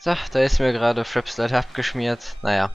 So, da ist mir gerade Frapslide abgeschmiert. Naja.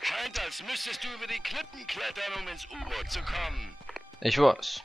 Scheint, als müsstest du über die Klippen klettern, um ins U-Boot zu kommen. Ich weiß.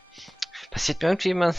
Passiert mir irgendwie immer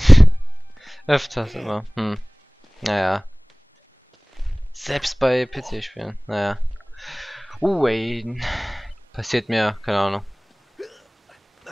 öfters immer. Hm. Naja. Selbst bei PC-Spielen. Naja. Wayne. Passiert mir, keine Ahnung.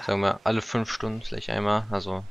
Sagen wir alle fünf Stunden vielleicht einmal. Also.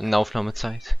In Aufnahmezeit.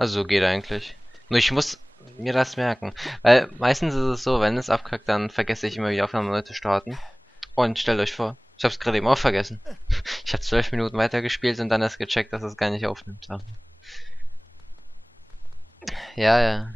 Also geht eigentlich. Nur ich muss mir das merken. Weil meistens ist es so, wenn es abkackt, dann vergesse ich immer wieder Aufnahme neu zu starten. Und stellt euch vor, ich hab's gerade eben auch vergessen. Ich habe zwölf Minuten weitergespielt und dann erst gecheckt, dass es gar nicht aufnimmt. Ja, ja.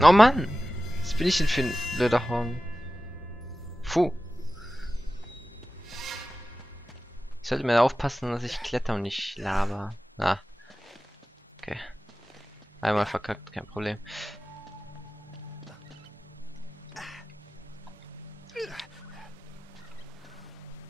Oh Mann! Was bin ich denn für ein blöder Horn? Puh. Ich sollte mir aufpassen, dass ich kletter und nicht laber. Ah. Okay. Einmal verkackt, kein Problem.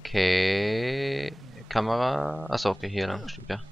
Okay. Kamera. Achso, okay, hier lang, stimmt ja.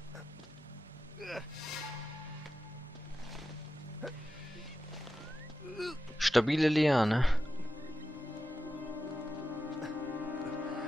Stabile Liane.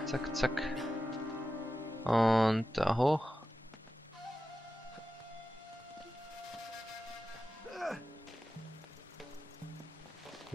Zack, zack. Und da hoch.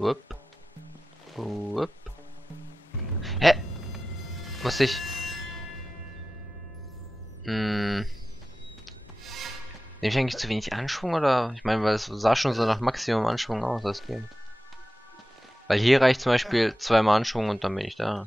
Wupp. Wupp. Hä? Muss ich... Hm... Nehme ich eigentlich zu wenig Anschwung oder? Ich meine, weil es sah schon so nach Maximum Anschwung aus, das Game. Weil hier reicht zum Beispiel zweimal Anschwung und dann bin ich da.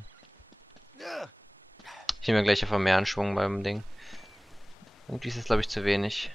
Ich nehme gleich einfach mehr Anschwung beim Ding. Irgendwie ist es glaube ich zu wenig.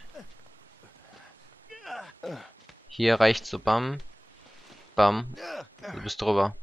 Hier reicht so Bam. Bam. Du bist drüber.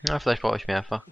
Na, vielleicht brauche ich mehr einfach.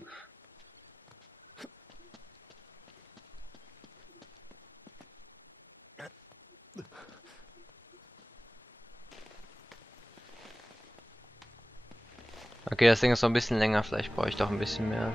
Okay, das Ding ist noch ein bisschen länger, vielleicht brauche ich doch ein bisschen mehr.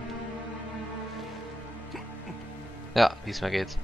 Ja, diesmal geht's.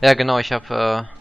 Ja, genau, ich habe äh,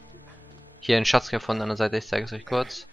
hier einen Schatz gefunden an der Seite, ich zeige es euch kurz.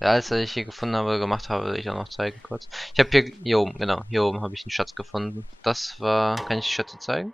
Ja, alles, was ich hier gefunden habe, gemacht habe, will ich auch noch zeigen kurz. Ich habe hier, hier oben, genau, hier oben habe ich einen Schatz gefunden. Das war, kann ich die Schätze zeigen?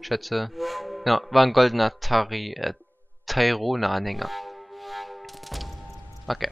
Schätze, genau, war ein goldener Tari, äh, Tyrone-Anhänger. Okay.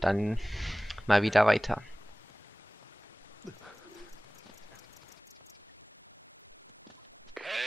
Dann mal wieder weiter.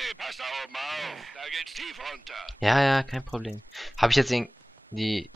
Hey, pass da oben auf. Da geht's tief runter. Ja, ja, kein Problem. Habe ich jetzt den, die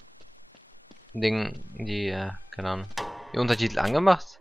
Ding, die, äh, keine Ahnung, die Untertitel angemacht?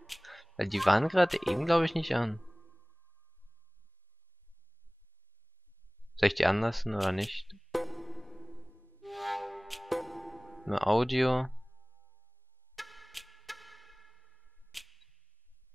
Weil die waren gerade eben, glaube ich, nicht an. Soll ich die anlassen oder nicht? Nur Audio.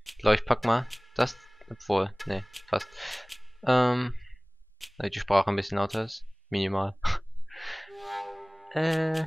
Ich glaube, ich pack mal das. Obwohl, ne, fast. Ähm, damit die Sprache ein bisschen lauter ist. Minimal. äh.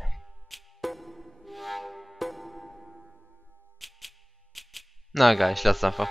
Na geil, ich lasse einfach.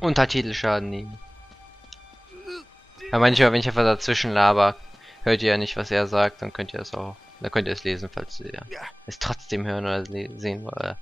Untertitel schaden nehmen. Aber manchmal, wenn ich einfach dazwischen laber, hört ihr ja nicht, was er sagt, dann könnt ihr es auch. Dann könnt ihr es lesen, falls ihr es trotzdem hören oder sehen wollt.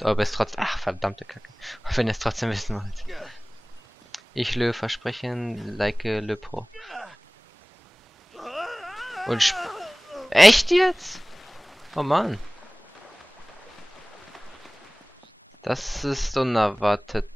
Aber es trotzdem. Ach, verdammte Kacke. Wenn ihr es trotzdem wissen wollt. Ich lö versprechen, like le pro. Und Echt jetzt? Oh Mann. Das ist unerwartet.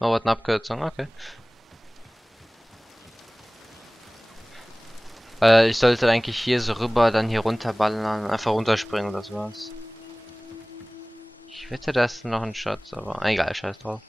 Oh, was eine Abkürzung, okay. Äh, ich sollte eigentlich hier so rüber, dann hier runterballern, einfach runterspringen oder sowas. Ich wette, da ist noch ein Schatz, aber egal, scheiß drauf.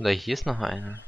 Oder hier ist noch einer.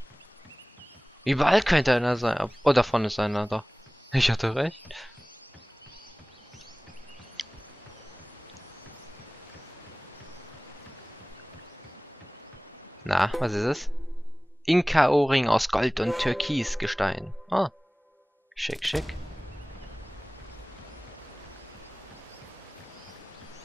Überall könnte einer sein. Oh, da vorne ist einer, doch. Ich hatte recht. Na, was ist es? Inka-Ohrring aus Gold und Türkisgestein. Oh. Schick, schick.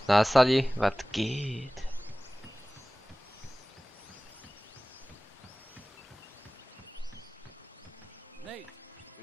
Na, Sally, was geht?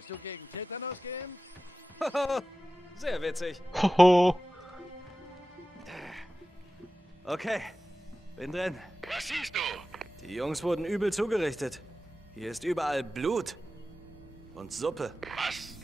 Bist du gegen Tetanus geimpft? Sehr witzig. Hoho. Okay, bin drin. Was siehst du? Die Jungs wurden übel zugerichtet. Hier ist überall Blut. Und Suppe. Was?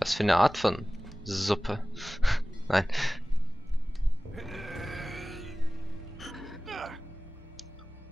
Was für eine Art von Suppe? Nein.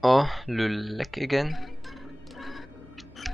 Oh, Lülek again.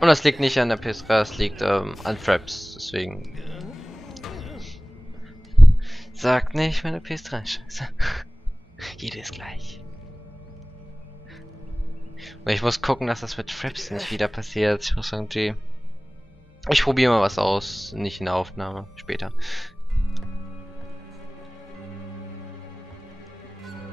Und das liegt nicht an der PS3, das liegt ähm, an Fraps, deswegen. Sagt nicht meine PS3, scheiße. Jede ist gleich. Und ich muss gucken, dass das mit Fraps nicht wieder passiert. Ich muss irgendwie... Ich probiere mal was aus, nicht in der Aufnahme, später.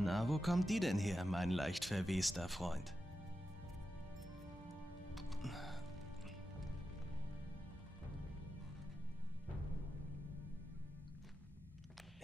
Na, wo kommt die denn her, mein leicht verwester Freund?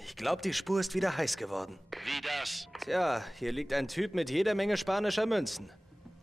Ich glaube, die Spur ist wieder heiß geworden. Wie das? Tja, hier liegt ein Typ mit jeder Menge spanischer Münzen.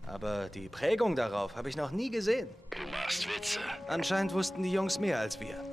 Aber die Prägung darauf habe ich noch nie gesehen. Du machst Witze. Anscheinend wussten die Jungs mehr als wir.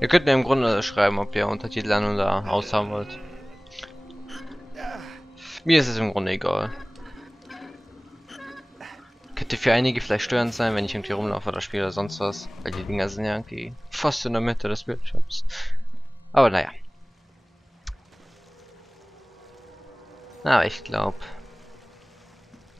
Ihr könnt mir im Grunde schreiben, ob ihr Untertitel an oder aus haben wollt. Mir ist es im Grunde egal. Könnte für einige vielleicht störend sein, wenn ich irgendwie rumlaufe oder spiele oder sonst was. Weil die Dinger sind ja irgendwie fast in der Mitte des Bildschirms. Aber naja. Na, ich glaube.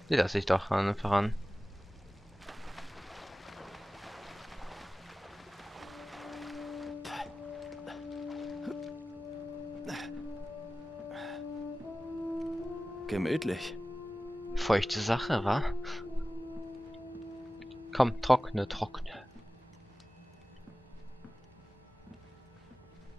Die lasse ich doch einfach an. Gemütlich. Feuchte Sache, wa? Komm, trockne, trockne.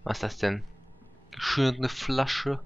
Was ist das denn? Geschürende Flasche.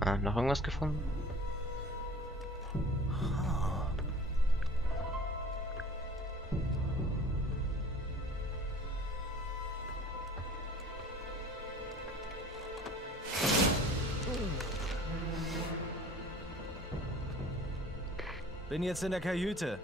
Ah, noch irgendwas gefunden? Bin jetzt in der Kajüte.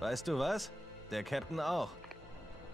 Weißt du was? Der Captain auch.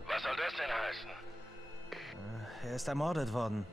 Was soll das denn heißen? Er ist ermordet worden.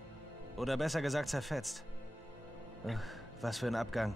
Oder besser gesagt zerfetzt. Ach, Was für ein Abgang.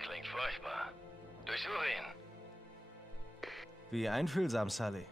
Klingt furchtbar. Durchsuche ihn. Wie einfühlsam, Sully.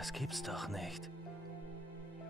Das gibt's doch nicht.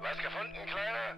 Was gefunden, Kleiner?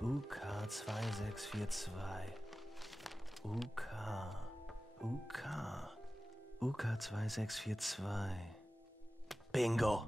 UK 2642. UK. UK. UK 2642. Bingo.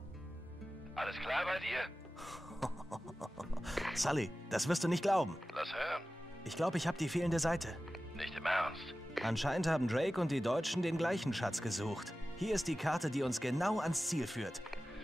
Alles klar bei dir? Sully, das wirst du nicht glauben. Lass hören. Ich glaube, ich habe die fehlende Seite. Nicht im Ernst. Anscheinend haben Drake und die Deutschen den gleichen Schatz gesucht. Hier ist die Karte, die uns genau ans Ziel führt.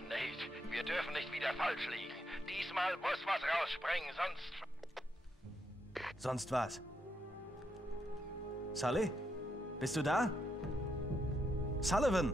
Nate, wir dürfen nicht wieder falsch liegen. Diesmal muss was rausspringen, sonst... Sonst was? Sully? Bist du da? Sullivan!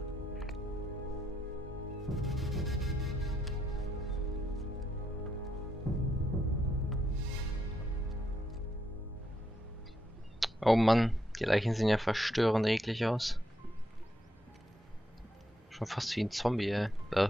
Oh Mann, die Leichen sehen ja verstörend eklig aus. Schon fast wie ein Zombie, ey. Äh.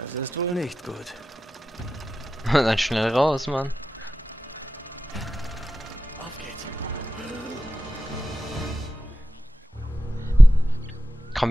Das ist wohl nicht gut. Dann schnell raus, Mann.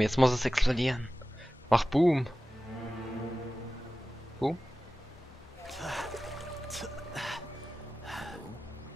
jetzt muss es explodieren. Mach Boom. Boom.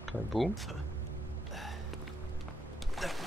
Kein Boom.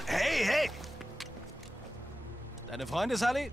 Hey, hey! Deine Freunde, Sally?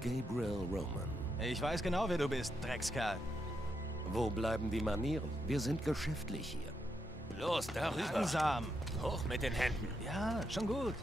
Gabriel Roman. Ich weiß genau, wer du bist, Dreckskerl. Wo bleiben die Manieren? Wir sind geschäftlich hier. Los, darüber. Langsam. Hoch mit den Händen. Ja, schon gut.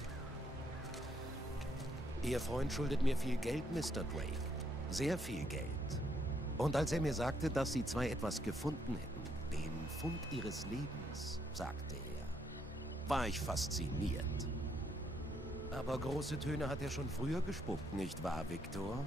Ihr Freund schuldet mir viel Geld, Mr. Drake. Sehr viel Geld. Und als er mir sagte, dass Sie zwei etwas gefunden hätten, den Fund Ihres Lebens, sagte er, war ich fasziniert. Aber große Töne hat er schon früher gespuckt, nicht wahr, Viktor?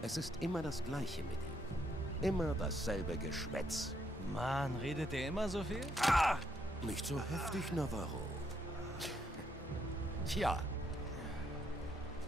Es ist immer das Gleiche mit ihm. Immer dasselbe Geschwätz. Mann, redet der immer so viel? Nicht so heftig, Navarro. Tja.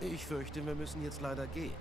Ich fürchte, wir müssen jetzt leider gehen.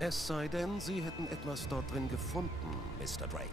Es sei denn, Sie hätten etwas dort drin gefunden, Mr. Drake,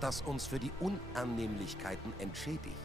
das uns für die Unannehmlichkeiten entschädigt.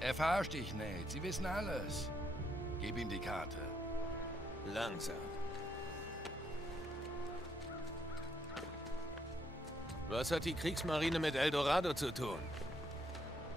Er verarscht dich, Nate. Sie wissen alles. Gib ihm die Karte. Langsam. Was hat die Kriegsmarine mit Eldorado zu tun?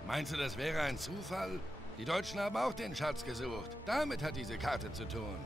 Meinst du, das wäre ein Zufall? Die Deutschen haben auch den Schatz gesucht. Damit hat diese Karte zu tun.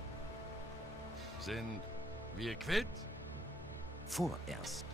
Sind wir quitt? Vorerst.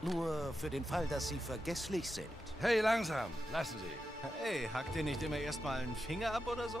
Nur für den Fall, dass Sie vergesslich sind. Hey, langsam. Lassen Sie. Hey, hackt dir nicht immer erstmal einen Finger ab oder so?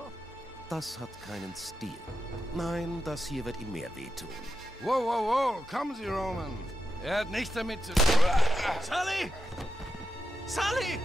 Das hat keinen Stil. Nein, das hier wird ihm mehr wehtun. Wow, wow, wow. Kommen Sie, Roman. Er hat nichts damit zu tun. Sully! Sully!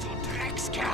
Du Dreckskerl!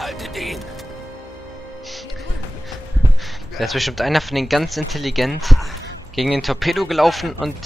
Haltet ihn! Da ist bestimmt einer von den ganz intelligent gegen den Torpedo gelaufen und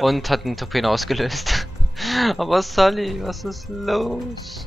und hat den Torpedo ausgelöst. Aber Sully, was ist los?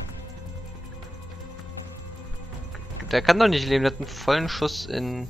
Der kann doch nicht leben, der hat einen vollen Schuss in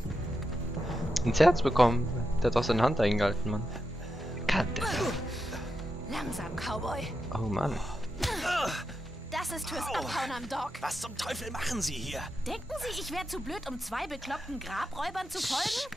ins Herz bekommen. Der hat auch seine Hand eingehalten, Mann. Kann der? Langsam, Cowboy. Oh Mann. Das ist fürs Abhauen am Dock. Was zum Teufel machen Sie hier? Denken Sie, ich wäre zu blöd, um zwei bekloppten Grabräubern zu folgen?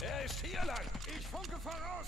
Er ist hier lang. Ich funke voraus.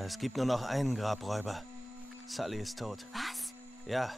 Es gibt nur noch einen Grabräuber. Sully ist tot. Was? Ja.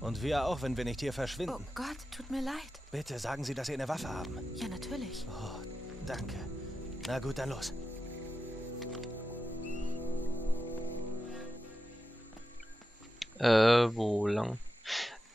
Und wir auch, wenn wir nicht hier Oh verschwinden. Gott, tut mir leid. Bitte sagen Sie, dass Sie eine Waffe haben. Ja, natürlich. Oh, danke. Na gut, dann los. Äh, wo lang?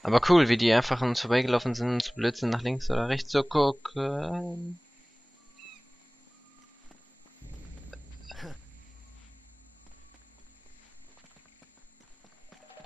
Aber cool, wie die einfach an uns vorbeigelaufen sind und zu blöd sind, nach links oder rechts zu gucken.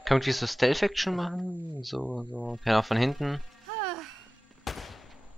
Kann man wie so Stealth-Action machen? So, so. Auch von hinten.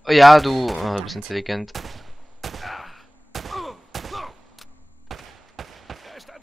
Oh ja, du. Oh, du bist intelligent.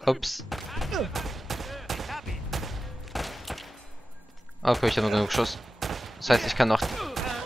Ups. Okay, ich habe nur genug Schuss. Das heißt, ich kann noch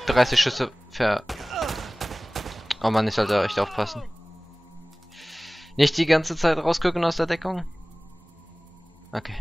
30 Schüsse ver... Oh Mann, ich sollte echt aufpassen. Nicht die ganze Zeit rausgucken aus der Deckung. Okay.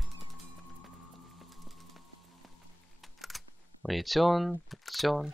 Munition, Munition.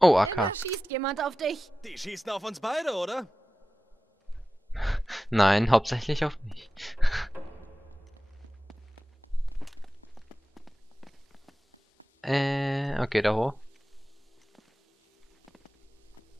Oh, Da AK. schießt jemand auf dich. Die schießen auf uns beide, oder? Nein, hauptsächlich auf mich. äh, okay, da hoch.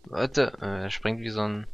Warte, äh, er springt wie so ein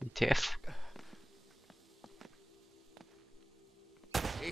ETF. Ich sehe sie.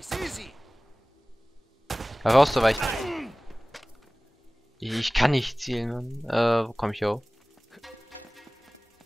Herauszuweichen. Ich kann nicht zielen, Mann. Äh, wo komme ich hoch?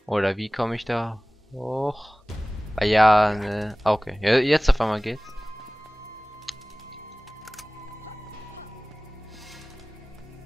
Oder wie komme ich da hoch? Ah ja, ne. ah, Okay, ja, jetzt auf einmal geht's.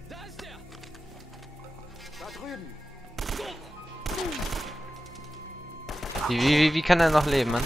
Da ist! Da drüben! Wie, wie, wie, wie kann er noch leben, Mann?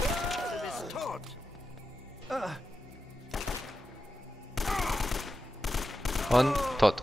Und tot.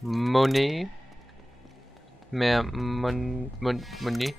Money. Mehr Mon Mon Money.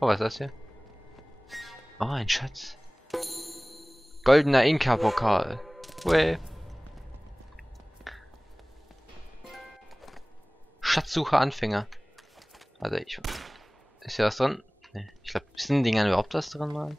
Oh, was ist das hier? Oh, ein Schatz. Goldener Inka-Pokal. Way. Schatzsuche Anfänger. Also ich. Ist hier was drin? Nee. ich glaube, sind Dingern überhaupt was drin mal?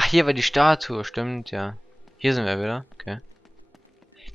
Ach, hier war die Statue, stimmt, ja. Hier sind wir wieder, okay.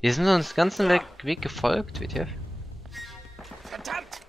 Wir sind uns den ganzen Weg, Weg gefolgt, WTF? Verdammt!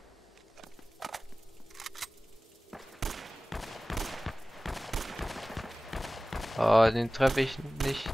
Oh, den treffe ich nicht.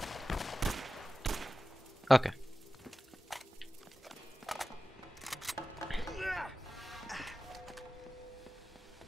Okay.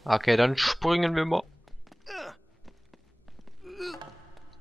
Okay, dann springen wir mal.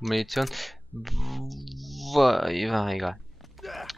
Munition. War egal.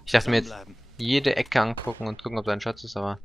Ich dachte mir jetzt jede Ecke angucken und gucken, ob da ein Schatz ist, aber...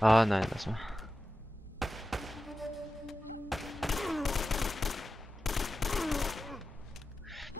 Ah, nein, lass mal.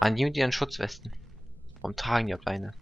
Mann, die mit ihren Schutzwesten. Warum tragen die überhaupt eine?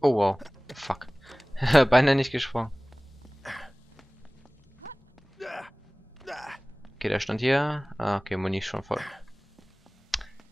Oh, wow. Fuck. Beinahe nicht gesprungen. Okay, der stand hier. Ah, okay, Muni ist schon voll.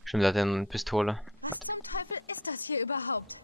Stimmt, der hat eine Pistole. Warte. Zum Teufel ist das hier überhaupt?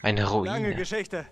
Eine Lange Ruine. Geschichte.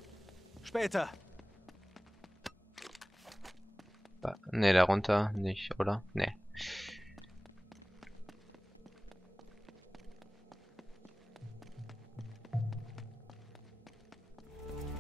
Später. Ne, darunter nicht, oder? Ne.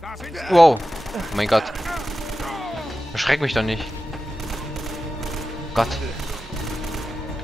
Da! Wow. Oh mein Gott. Erschreck mich doch nicht. Gott.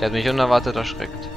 Der hat mich unerwartet erschreckt.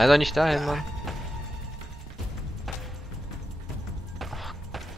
Also nicht dahin, Mann.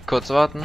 Kurz warten.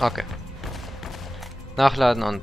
Okay. Nachladen und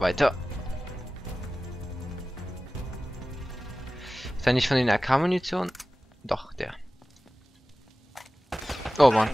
weiter. Ist er nicht von den AK-Munition? Doch, der. Oh Mann.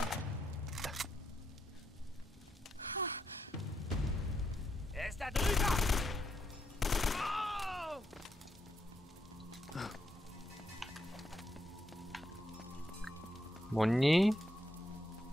Muni.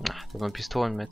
Ach, da waren Pistolen mit.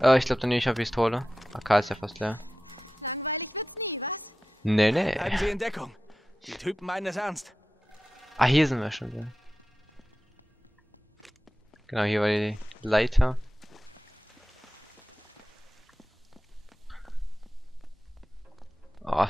Äh, ich glaube, dann nehme ich eine Pistole. AK ist ja fast leer. Nee, nee. Bleiben Sie in Deckung. Die Typen meinen es ernst. Ah, hier sind wir schon wieder. Genau, hier war die Leiter. Oh.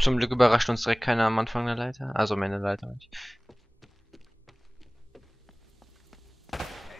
Zum Glück überrascht uns direkt keiner am Anfang der Leiter. Also meine Leiter nicht.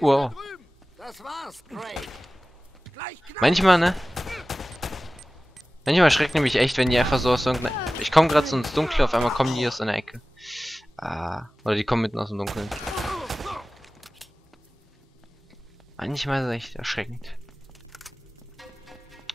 Wow. Manchmal, ne? Manchmal schreckt nämlich echt, wenn die einfach so aus irgendeiner... Ich komme gerade so ins Dunkle, auf einmal kommen die aus einer Ecke. Ah, oder die kommen mitten aus dem Dunkeln. Manchmal ist es echt erschreckend.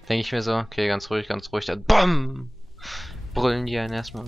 Denke ich mir so, okay, ganz ruhig, ganz ruhig, dann BAM! Brüllen die einen erstmal.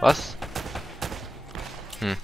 Was? Hm.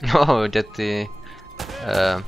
Oh, der hat die, äh,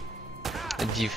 die, äh,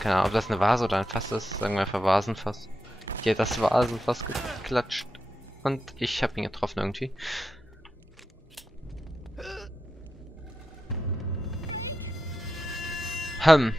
keine Ahnung, ob das eine Vase oder ein Fass ist, sagen wir einfach Vasenfass. Die hat das Vasenfass geklatscht. Und ich habe ihn getroffen irgendwie. Hm.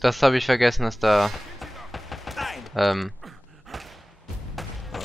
Das habe ich vergessen, dass da, ähm,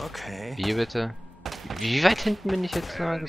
Okay. wie bitte? Wie weit hinten bin ich jetzt noch?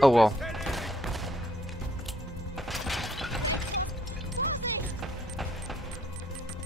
Oh wow.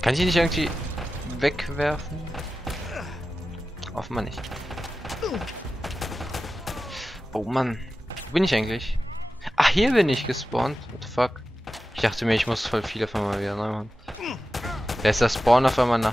Kann ich die nicht irgendwie wegwerfen? Offenbar nicht. Oh Mann. Wo bin ich eigentlich? Ach, hier bin ich gespawnt. What the fuck? Ich dachte mir, ich muss voll viele von mal wieder neu machen. Wer ist der Spawn auf einmal nach?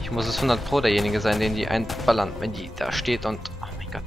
Ich muss es 100 pro derjenige sein, den die einballern, wenn die da steht und... Oh mein Gott.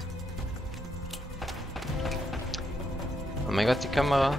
Oh mein Gott, die Kamera.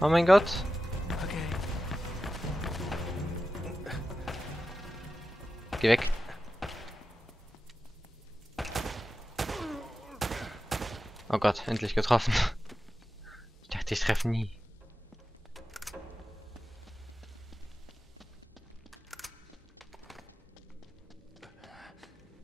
Oh mein Gott. Okay. Geh weg. Oh Gott, endlich getroffen. Ich dachte, ich treffe nie.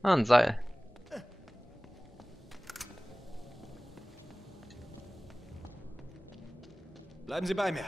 Ah, ein Seil. Bleiben Sie bei mir.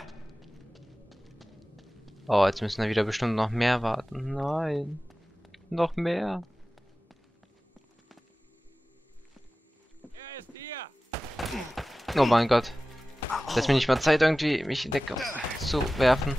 Oh, jetzt müssen wir wieder bestimmt noch mehr warten. Nein. Noch mehr. Oh mein Gott. Lass mir nicht mal Zeit, irgendwie mich in Deckung zu werfen.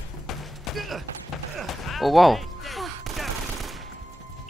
Oh wow.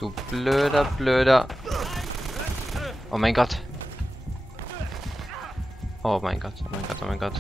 Du blöder, blöder. Oh mein Gott. Oh mein Gott, oh mein Gott, oh mein Gott.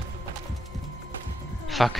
Fuck.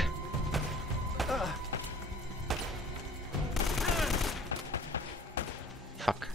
Fuck.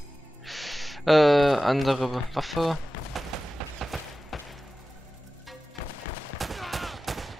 Äh, andere Waffe.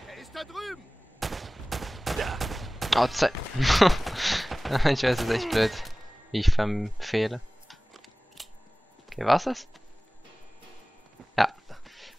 Er ist da drüben. Oh, Zeit. ich weiß, es ist echt blöd. Wie ich verfehle. Okay, war's das? Ja.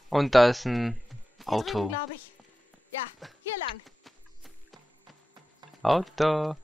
Und da ist ein Auto. ich. Ja, hier lang. Auto.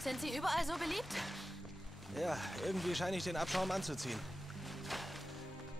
Sind sie überall so beliebt? Ja, irgendwie scheine ich den Abschaum anzuziehen.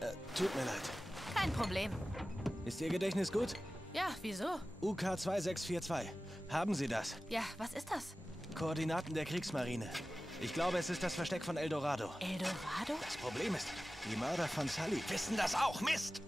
Äh, tut mir leid. Kein Problem. Ist Ihr Gedächtnis gut? Ja, wieso? UK 2642. Haben Sie das? Ja, was ist das? Koordinaten der Kriegsmarine. Ich glaube, es ist das Versteck von Eldorado. Eldorado? Das Problem ist, die Mörder von Sully wissen das auch. Mist!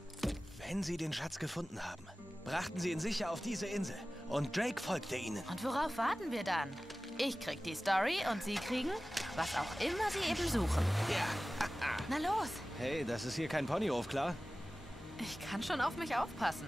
Wenn sie den Schatz gefunden haben, brachten sie ihn sicher auf diese Insel. Und Drake folgte ihnen. Und worauf warten wir dann? Ich krieg die Story und Sie kriegen, was auch immer Sie eben suchen. Ja. Na los, Hey, das ist hier kein Ponyhof, klar? ich kann schon auf mich aufpassen.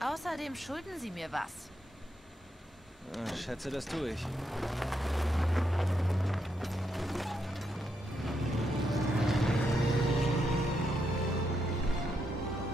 Außerdem schulden Sie mir was. Ah, schätze, das tue ich.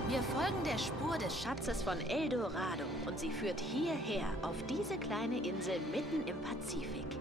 Wir folgen der Spur des Schatzes von Eldorado und sie führt hierher, auf diese kleine Insel mitten im Pazifik.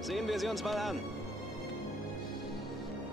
Sehen wir sie uns mal an.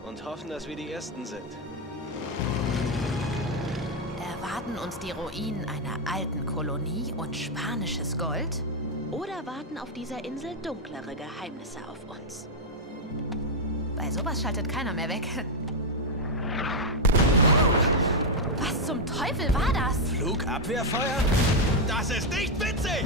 Und hoffen, dass wir die Ersten sind. Erwarten uns die Ruinen einer alten Kolonie und spanisches Gold? Oder warten auf dieser Insel dunklere Geheimnisse auf uns. Bei sowas schaltet keiner mehr weg. Was zum Teufel war das? Flugabwehrfeuer? Das ist nicht witzig!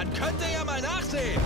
Man könnte ja mal nachsehen!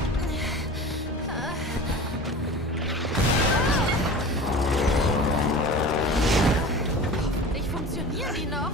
Ich funktioniere die noch.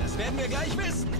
Das werden wir gleich wissen.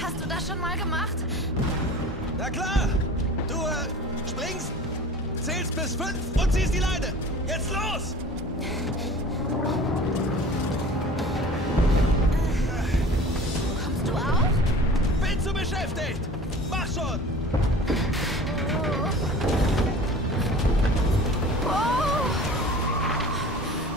Hast du das schon mal gemacht? Na klar! Du äh, springst, zählst bis fünf und ziehst die Leine. Jetzt los!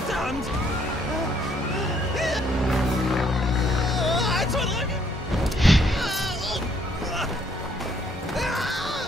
Verdammt! Eins, zwei, drei, vier.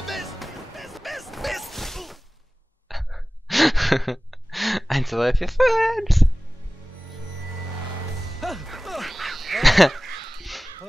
Mist! Mist, Mist, Mist! 1, 2, 4, 5.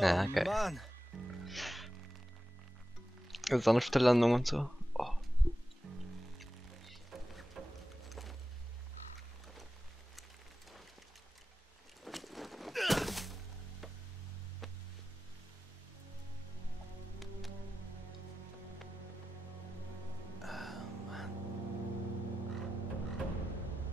Ja, okay. Mann. Sanfte Landung und so.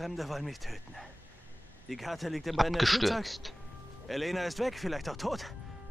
Fremde wollen mich töten. Die Karte liegt im brennenden Flugzeug. Gestürzt. Elena ist weg, vielleicht auch tot.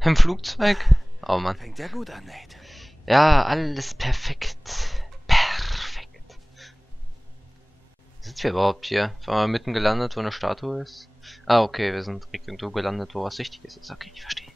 Im Flugzeug? Oh Mann. Fängt ja gut an, Nate. Ja, alles perfekt. Perfekt. Sind wir überhaupt hier? Sind wir mitten gelandet, wo eine Statue ist? Ah, okay, wir sind direkt irgendwo gelandet, wo was Wichtiges ist. Okay, ich verstehe.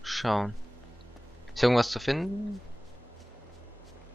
Schauen. Ist hier irgendwas zu finden?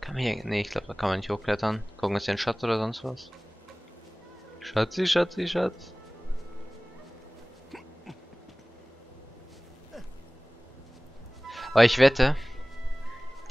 Kann man hier... Nee, ich glaube, da kann man nicht hochklettern. Gucken, ist hier ein Schatz oder sonst was? Schatzi, Schatzi, Schatz. Aber ich wette,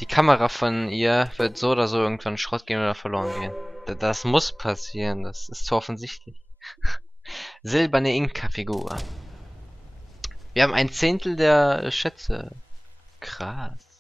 die Kamera von ihr wird so oder so irgendwann Schrott gehen oder verloren gehen. D- Das muss passieren, das ist zu offensichtlich. Silberne Inka-Figur. Wir haben ein Zehntel der Schätze. Krass.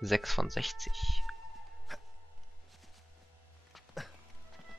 6 von 60.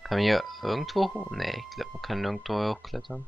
Kann man hier irgendwo hoch? Nee, ich glaube, man kann nirgendwo hochklettern.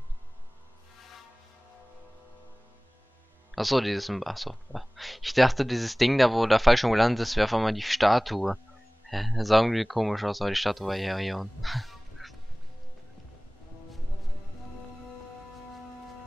Achso, dieses. Achso. ja. Ich dachte, dieses Ding da, wo der Fallschirm gelandet ist, wäre auf einmal die Statue. Hä? Das sah irgendwie komisch aus, aber die Statue war ja hier unten.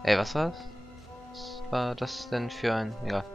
Ey, was war's? Was war das denn für ein. Egal.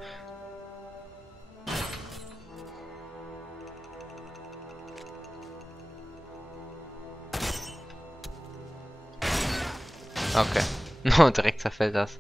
Okay. Nur direkt zerfällt das.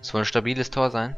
Das wohl ein stabiles Tor sein.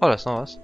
Oh, da ist noch was.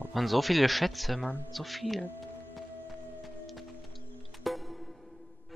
Oh man, so viele Schätze, Mann. So viel.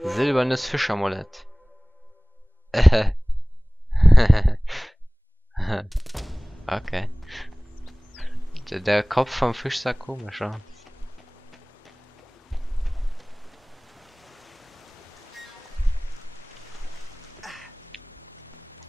Silbernes Fischamulett. Okay. Der, der Kopf vom Fisch sah komisch aus.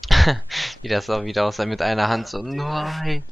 Wie das auch wieder aussah mit einer Hand so. Nein!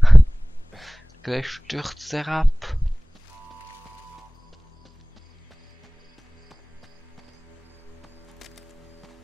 Gleich stürzt er ab.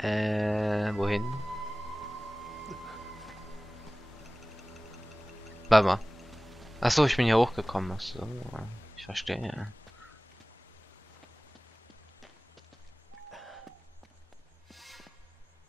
Äh, wohin? Warte mal. Achso, ich bin hier hochgekommen. Achso, ich verstehe.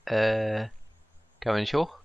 Äh, kann man nicht hoch?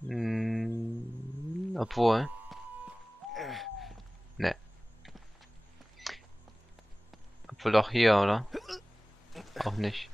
Hm, obwohl. Ne. Obwohl doch hier, oder? Auch nicht.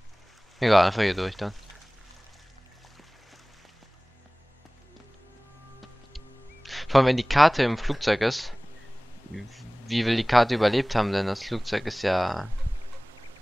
Egal, einfach hier durch dann. Vor allem, wenn die Karte im Flugzeug ist. Wie will die Karte überlebt haben? Denn das Flugzeug ist ja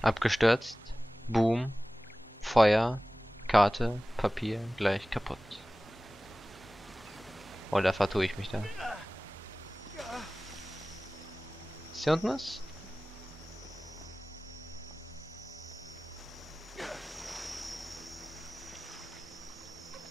abgestürzt. Boom. Feuer. Karte. Papier. Gleich kaputt. Oder vertue ich mich da? Ist hier unten was?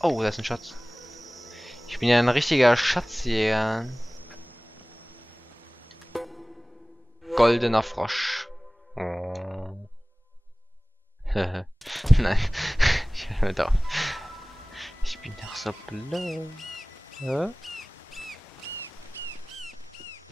Oh, da ist ein Schatz. Ich bin ja ein richtiger Schatzjäger. Goldener Frosch. Oh. Nein. ich höre doch. Ich bin doch so blöd. Hä?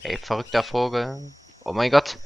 Ey, verrückter Vogel. Oh mein Gott.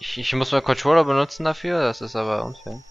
Ich, ich muss meinen Controller benutzen dafür. Das ist aber unfair.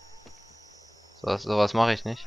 So, sowas mache ich nicht.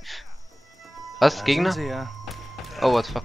Was? Da Gegner? sie ja. Oh, what the fuck.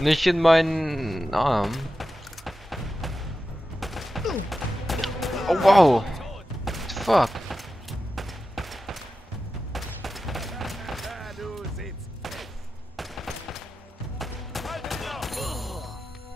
Nicht in meinen Arm. Oh, wow. Fuck.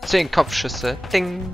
Zehn Kopfschüsse. Ding.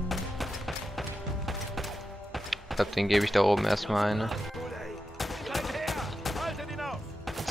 Ich glaube, den gebe ich da oben erstmal eine.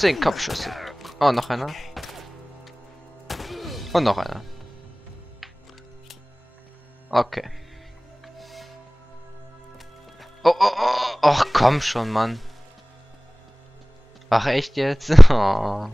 Zehn Kopfschüsse. Oh, noch einer. Und noch einer. Okay. Oh, oh, oh. Och, komm schon, Mann. Ach, echt jetzt? Oh,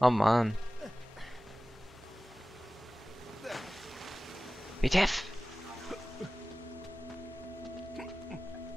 oh Mann. WTF?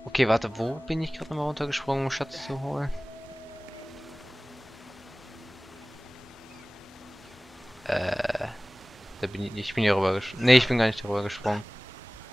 Okay, warte, wo bin ich gerade nochmal runtergesprungen, um Schatz zu holen? Äh, da bin ich, ich bin hier rüber gesprungen. Ne, ich bin gar nicht darüber gesprungen.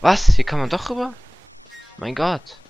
Was? Hier kann man doch rüber? Mein Gott.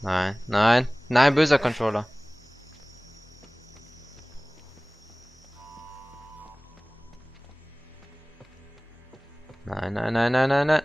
Nein, nein, nein, böser Controller. Nein, nein, nein, nein, nein, nein.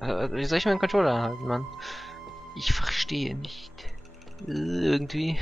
Äh, wie soll ich meinen Controller anhalten, Mann? Ich verstehe nicht. Irgendwie.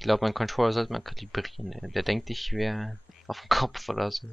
Ich glaube, mein Controller sollte man kalibrieren. Ey. Der denkt, ich wäre auf dem Kopf oder so.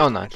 Oh nein.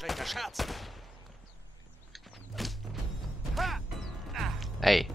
Ey.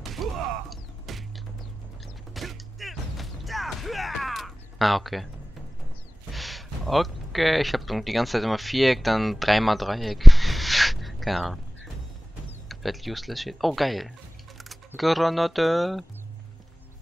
Ah, okay. Okay, ich habe die ganze Zeit immer Viereck, dann dreimal Dreieck. Keine Ahnung. Komplett useless shit. Oh, geil. Granate.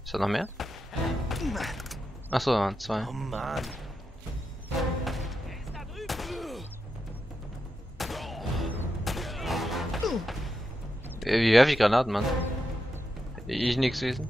Ist da noch mehr? Achso, da waren zwei. Oh Mann. Äh, Wie werfe ich Granaten, Mann? Ich nix wissen.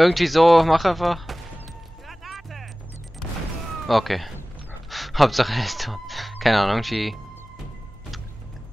Irgendwie so, mach einfach. Okay. Hauptsache er ist tot. Keine Ahnung, irgendwie.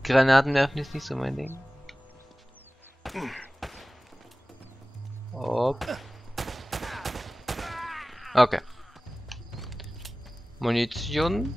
Granaten werfen ist nicht so mein Ding. Op. Okay. Munition.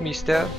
Mister.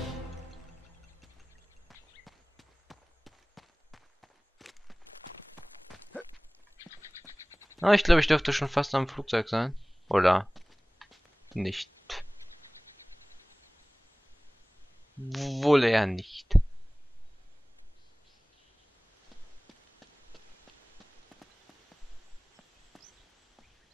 Ah, ich glaube, ich dürfte schon fast am Flugzeug sein. Oder nicht. Wohl eher nicht.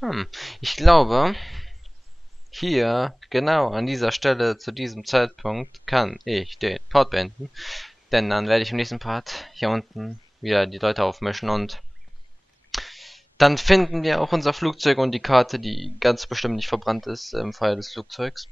Hm, ich glaube, hier, genau an dieser Stelle, zu diesem Zeitpunkt, kann ich den Part beenden. Denn dann werde ich im nächsten Part hier unten wieder die Leute aufmischen und dann finden wir auch unser Flugzeug und die Karte, die ganz bestimmt nicht verbrannt ist im Fall des Flugzeugs.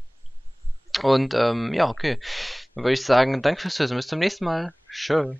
Und ähm, ja, okay. Dann würde ich sagen, danke fürs Zuhören. Bis zum nächsten Mal. Tschö.